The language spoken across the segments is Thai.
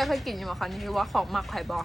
ยเคยกินอยู่ไหมคะนี่คือว่าของหมักไข่บอ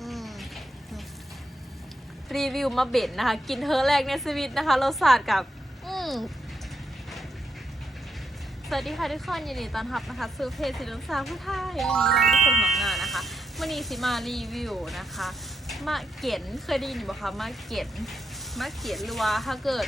อืมรีวิวมาเบ็ดนะคะ กินเธอแรกในชีวิตนะคะรสชาติกับ อืมสวัสดีค่ะทุกคนยินดีต้อนรับนะคะสู่เพจสิลสาวผู้ไทยวันนี้เราทุกคนหวังงานนะคะวันนี้สิมารีวิวนะคะมะเก็นเคยได้ยินไหมคะมะเก็นมะเก็นหรือว่าถ้าเกิด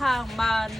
ทางบ้าน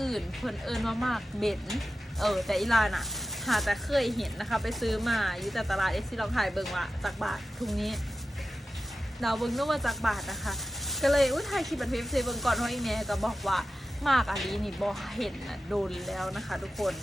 อื่นเพิ่นเอิญว่ามากเบ็นเออแต่อีลานอะ หาแต่เคยเห็นนะคะ ไปซื้อมาอยู่แต่ตลาดเอซี่ลองถ่ายเบิ่งว่าจากบาททุงนี้เราเบิ่งนู่นมาจากบาทนะคะ ก็เลยอุ้ยถ่ายคลิปบันทึกเซเบิ่งก่อนเพราะอีเมลก็บอกว่ามากอันนี้นี่บอเห็นอะโดนแล้วนะคะ ทุกคน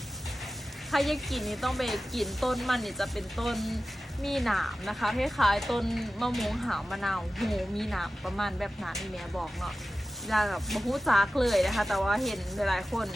ถ้าอยากกินนี่ต้องไปกินต้นมันนี่จะเป็นต้นมีหนามนะคะคล้ายๆต้นมะม่วงหาวมะนาวโหมีหนามประมาณแบบนั้นอีเมลบอกเนาะยากับบะฮูจักเลยนะคะ แต่ว่าเห็นหลายๆคน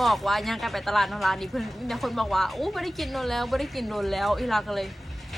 บอกว่ายังกันไปตลาดนร้านนี้เพื่อนมีแต่คนบอกว่าอู้ไม่ได้กินโดนแล้วไม่ได้กินโดนแล้วอีลาก็เลย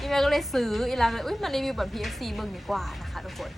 อีเมลก็เลยซื้ออีลาก็เลยอุ้ยมารีวิวแบบ PFC เบิ่งดีกว่านะคะทุกคน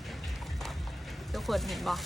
ทุกคนเห็นบอก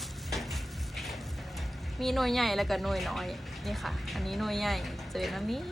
มีหน่วยใหญ่แล้วก็หน่วยน้อยนี่ค่ะ อันนี้หน่วยใหญ่เจอนะมี่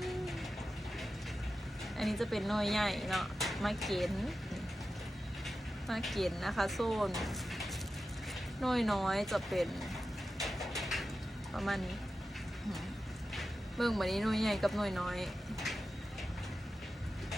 อันนี้จะเป็นหน่วยใหญ่เนาะมาเก็นมาเก็นนะคะโซนหน่วยน้อยจะเป็นประมาณนี้ เบิ่งแบบนี้หน่วยใหญ่กับหน่วยน้อย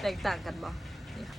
แตกต่างกันบ่นี่ค่ะ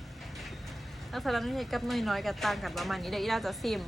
ลักษณะหน่วยใหญ่กับหน่วยน้อยก็ต่างกันประมาณนี้เดี๋ยวอีเราจะซิม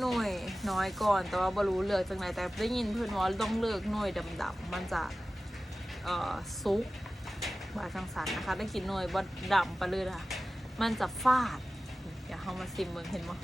หน่วยน้อยก่อน แต่ว่าบรู้เลือกจากไหนแต่ได้ยินเพื่อนว่าต้องเลือกหน่วยดำๆมันจะเอ่อซุกบาจังสันนะคะได้กินหน่วยบดดำไปเลยค่ะ มันจะฟาดอย่าเข้ามาซิมเมืองเห็นมั้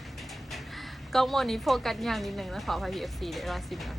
กล้องโมนี้โฟกัสอย่างนิดนึงนะขอพายพีเอฟซีเดี๋ยวเราซิมกัน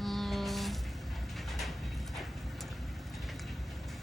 อืม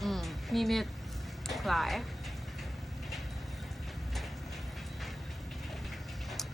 อื มีเม็ดหลาย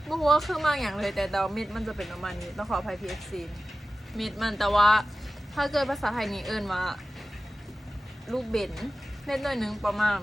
ไม่รู้ว่าคือมากอย่างเลยแต่แต่ว่าเม็ดมันจะเป็นประมาณนี้ต้องขออภัย PFC เม็ดมันแต่ว่าถ้าเกิดภาษาไทยนี้เอิ้นว่า ลูกเบนเม็ดหน่อยหนึ่งประมาณ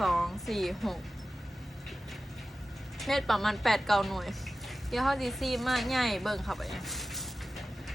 สองสี่หกเม็ดประมาณแปดเก้าหน่วย เดี๋ยวเขาดีซีมากใหญ่เบิ่งครับอันนี้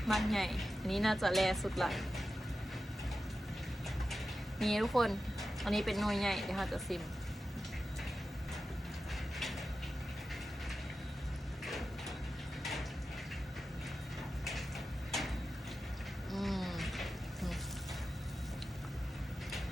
มากใหญ่ อันนี้น่าจะแรสุดละ นี่ทุกคน อันนี้เป็นหน่วยใหญ่เดี๋ยวเราจะซิม อืม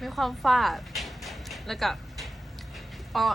มีความฝาด แล้วก็ออ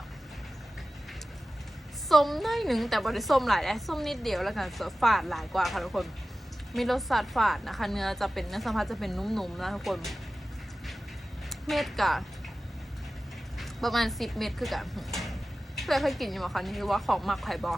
ส้มหน้อยหนึ่งแต่บริส้มหลายได้ส้มนิดเดียวแล้วกันฝาดหลายกว่าค่ะทุกคน มีรสชาติฝาดนะคะ เนื้อจะเป็นเนื้อสัมผัสจะเป็นนุ่มๆนะทุกคน เม็ดกะประมาณสิบเม็ดคือกันเพื่อนเคยกินอยู่ไหมคะนี่คือว่าของหมักไข่บอ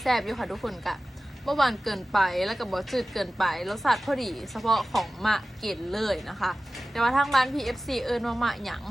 แซ่บอยู่ค่ะทุกคนกะเมื่อวานเกินไปแล้วก็บบอจืดเกินไปรสชาติพอดีเฉพาะของมะเกล็ดเลยนะคะ แต่ว่าทางบ้าน PFC เอิญว่ามะหยัง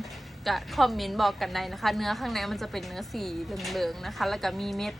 ก็คอมเมนต์บอกกันได้นะคะ เนื้อข้างในมันจะเป็นเนื้อสีเหลืองๆนะคะ แล้วก็มีเม็ด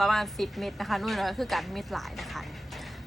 ประมาณ 10 เม็ดนะคะนู่นแล้วคือการเม็ดหลายนะคะ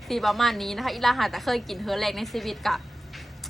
สีประมาณนี้นะคะ อีลาหาแต่เคยกินเธอแรกในชีวิตกะ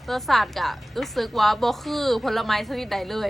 รสชาติกะรู้สึกว่าบ่คือผลไม้ชนิดใดเลย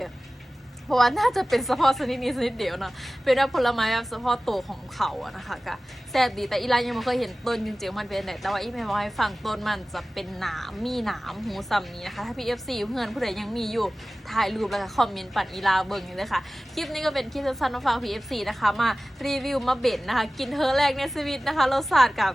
เพราะว่าน่าจะเป็นเฉพาะชนิดนี้ชนิดเดียวเนาะเป็นแบบผลไม้แบบเฉพาะตัวของเขาอะนะคะกะแซ่บดีแต่อีลายังไม่เคยเห็นต้นจริงๆมันเป็นไหนแต่ว่าอีเมลบอกให้ฟังต้นมันจะเป็นหนามมีหนามหูซ้ำนี้นะคะ ถ้า PFC เพื่อนผู้ใดยังมีอยู่ถ่ายรูปแล้วก็คอมเมนต์ปั่นอีลาเบิ่งอยู่เลยค่ะคลิปนี้ก็เป็นคลิปสั้นๆมาฟัง PFC นะคะมารีวิวมาเบ็ดนะคะ กินเธอแรกในชีวิตนะคะรสชาติกับ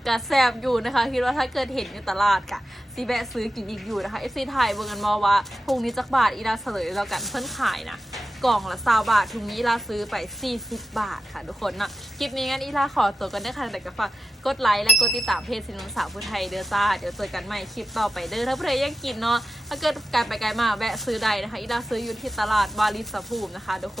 กะแซบอยู่นะคะ คิดว่าถ้าเกิดเห็นอยู่ตลาดกะซีแบะซื้อกินอีกอยู่นะคะ FC ไทยเบิ่งกันมาว่าถุงนี้จักบาทอีลาเสลยแล้วกันเพิ่นขายนะกล่องละซาบาทถุงนี้อีลาซื้อไป 40 บาทค่ะทุกคนนะคลิปนี้งั้นอีลาขอตัวกันด้วยค่ะแต่ก็ฝากกดไลค์และกดติดตามเพจสินนสาวผู้ไทยเด้อจ้าเดี๋ยวเจอกันใหม่คลิปต่อไปเด้อถ้าเพื่อนยังกินเนาะถ้าเกิดไกลไปไกลมาแวะซื้อได้นะคะอีลาซื้ออยู่ที่ตลาดวาริสภูมินะคะ ทุกค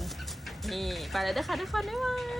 นนี่ไปเลยเด้อค่ะทุกคนบ๊ายบาย